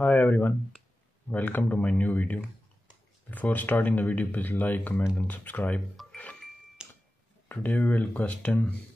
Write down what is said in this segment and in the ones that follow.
Hi everyone, welcome to my new video. Before starting the video, please like, comment, and subscribe. Today we will question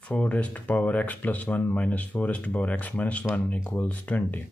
4 raised to power x plus 1 minus 4 raised to power x minus 1 equals 20.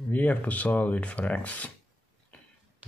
We have to solve it for x.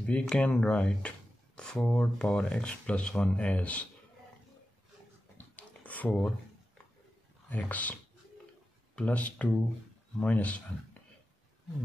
We can write 4 power x plus 1 as 4 x plus 2 minus 1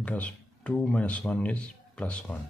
because 2 minus 1 is plus 1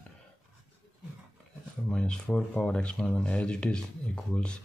minus 4 power x minus 1 as it is equals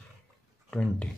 20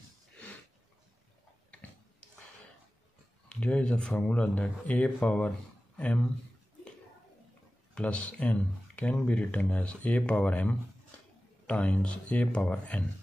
there is a formula that a power m plus n can be written as a power m times a power n.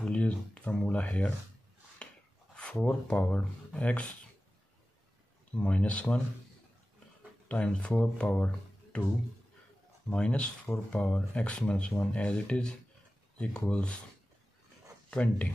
We'll use formula here. 4 power x minus 1 times 4 power 2 minus 4 power x minus 1 as it is equals 20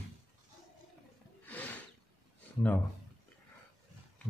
now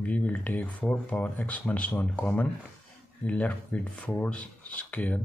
we will take 4 power x minus 1 common we left with 4 square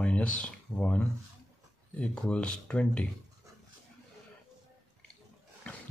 minus 1 equals 20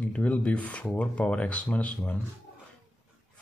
it will be 4 power x minus 1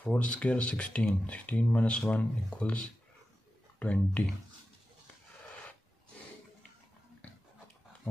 4 square 16 16 minus 1 equals 20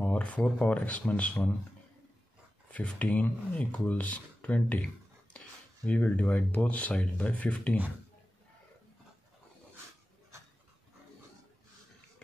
or 4 power x minus 1 15 equals 20 we will divide both sides by 15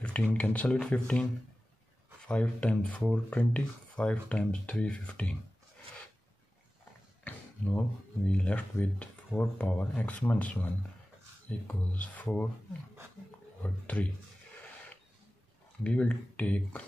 15 cancel with 15 5 times 4 20 5 times 3 15 now we left with 4 power x minus 1 equals 4 over 3 we will take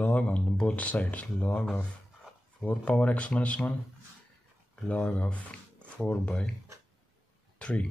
log on both sides log of 4 power x minus 1 log of 4 by 3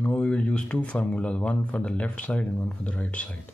now we will use two formulas one for the left side and one for the right side.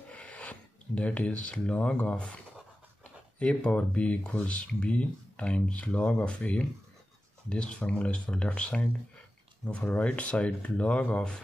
That is log of a power b equals b times log of a this formula is for left side. Now for right side log of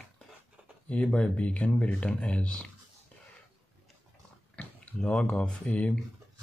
a by b can be written as log of a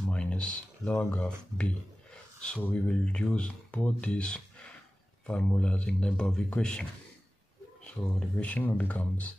minus log of b. So we will use both these formulas in the above equation. So the equation becomes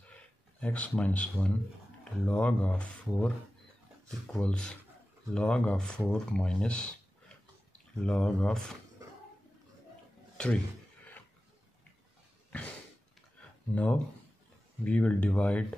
x minus 1 log of 4 equals log of 4 minus log of 3 now we will divide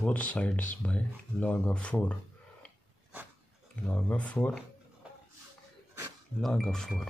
both sides by log of 4 log of 4 log of 4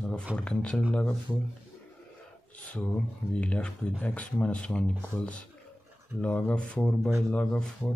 log of 4 cancel log of 4 so we left with x minus 1 equals log of 4 by log of 4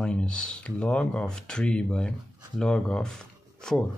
minus log of 3 by log of 4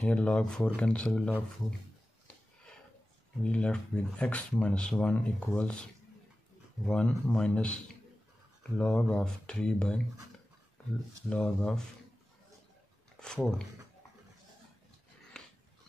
here log 4 cancel log 4 we left with x minus 1 equals 1 minus log of 3 by log of 4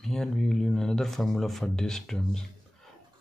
here we will use another formula for these terms.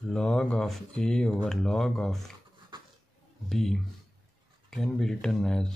Log of a over log of b can be written as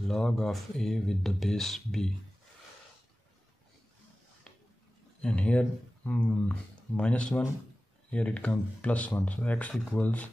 log of a with the base b and here mm, minus 1 here it comes plus 1 so x equals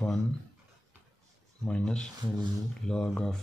one minus log of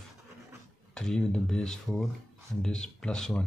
3 with the base 4 and this plus 1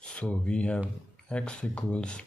so we have x equals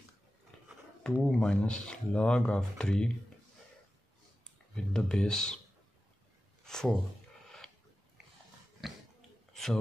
2 minus log of 3 with the base 4 so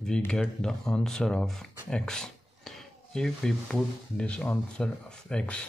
we get the answer of x. If we put this answer of x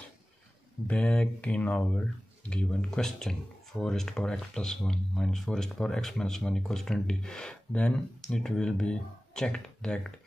back in our given question 4 is to power x plus 1 minus 4 is to power x minus 1 equals 20 then it will be checked that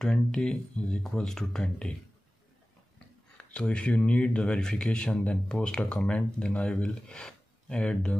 20 is equals to 20 so if you need the verification then post a comment then i will add the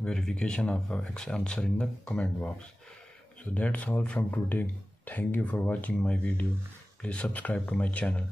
verification of x answer in the comment box so that's all from today. Thank you for watching my video. Please subscribe to my channel